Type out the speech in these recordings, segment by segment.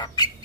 happy.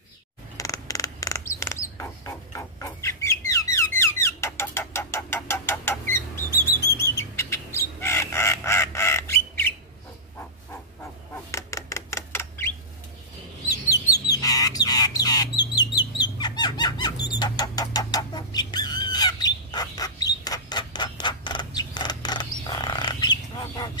Thank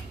you.